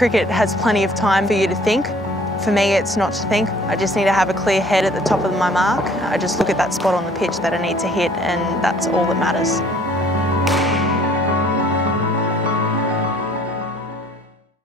Cricket has plenty of time for you to think. For me, it's not to think. I just need to have a clear head at the top of my mark. I just look at that spot on the pitch that I need to hit and that's all that matters.